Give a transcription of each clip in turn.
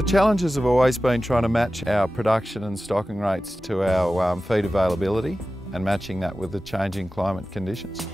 challenges have always been trying to match our production and stocking rates to our um, feed availability and matching that with the changing climate conditions.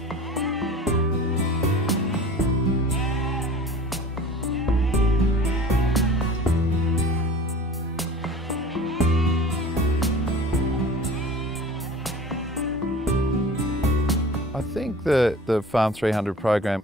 I think the, the Farm 300 program,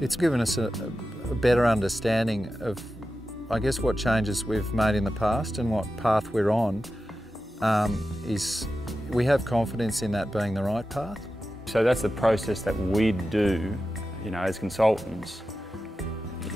it's given us a, a better understanding of, I guess, what changes we've made in the past and what path we're on um, is we have confidence in that being the right path. So that's the process that we do, you know, as consultants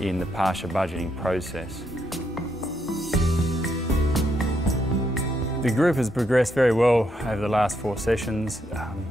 in the pasture budgeting process. The group has progressed very well over the last four sessions. Um,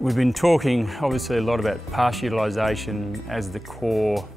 We've been talking obviously a lot about pasture utilisation as the core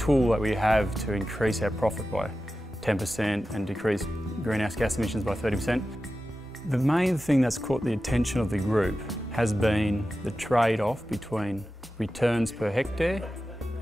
tool that we have to increase our profit by 10% and decrease greenhouse gas emissions by 30%. The main thing that's caught the attention of the group has been the trade-off between returns per hectare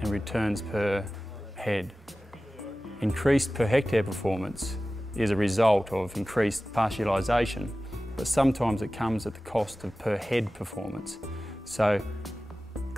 and returns per head. Increased per hectare performance is a result of increased pasture utilisation, but sometimes it comes at the cost of per head performance. So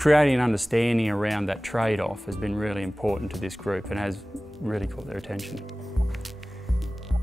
creating an understanding around that trade-off has been really important to this group and has really caught their attention.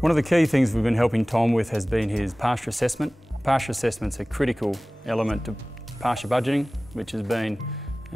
One of the key things we've been helping Tom with has been his pasture assessment. Pasture assessment's a critical element to pasture budgeting, which has been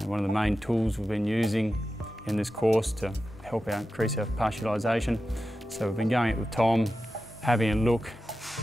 one of the main tools we've been using in this course to help out increase our pasture. So we've been going it with Tom, having a look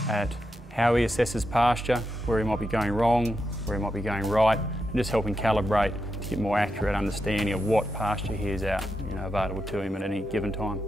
at how he assesses pasture, where he might be going wrong, where he might be going right, just helping calibrate to get more accurate understanding of what pasture he is out, you know, available to him at any given time.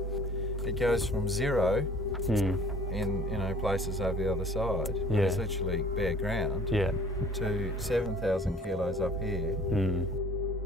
It goes from zero mm. in you know places over the other side, yeah. it's literally bare ground, yeah. to 7,000 kilos up here. Mm.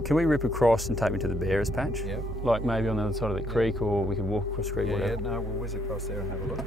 Can we rip across and take me to the bearers patch? Yeah. Like maybe on the other side of the creek, or we can walk across the creek. Yeah, whatever. yeah, no, we'll whiz across there and have a look.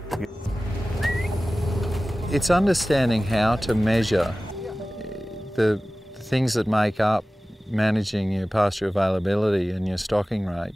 It's understanding how to measure the, the things that make up managing your pasture availability and your stocking rate,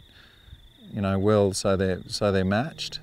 you know, well so they're, so they're matched.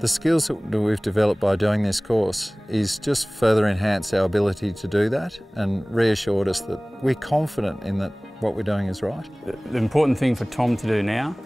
The skills that we've developed by doing this course is just further enhanced our ability to do that and reassured us that we're confident in that what we're doing is right. The important thing for Tom to do now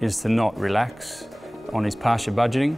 is to not relax on his pasture budgeting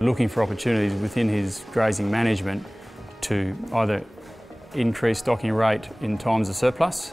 looking for opportunities within his grazing management to either increase stocking rate in times of surplus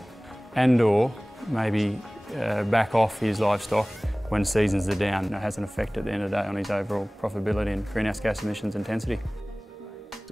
and or maybe uh, back off his livestock when seasons are down. It has an effect at the end of the day on his overall profitability and greenhouse gas emissions intensity.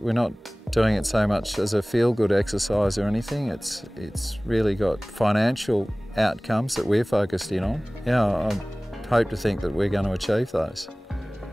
We're not doing it so much as a feel-good exercise or anything. It's, it's really got financial outcomes that we're focused in on. Yeah, I hope to think that we're going to achieve those.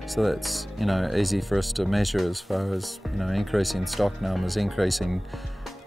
So that's you know easy for us to measure as far as you know increasing stock numbers, increasing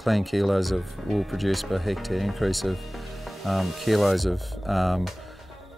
clean kilos of wool produced per hectare, increase of um, kilos of um,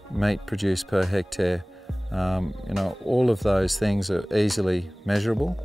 meat produced per hectare. Um, you know all of those things are easily measurable.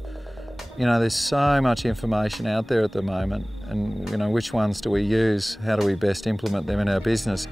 You know there's so much information out there at the moment, and you know which ones do we use? How do we best implement them in our business?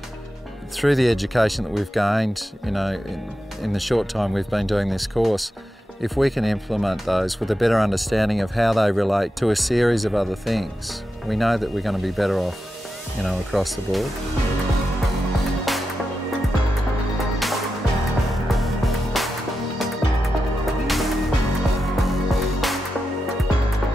Through the education that we've gained, you know, in, in the short time we've been doing this course, if we can implement those with a better understanding of how they relate to a series of other things, we know that we're going to be better off, you know, across the board.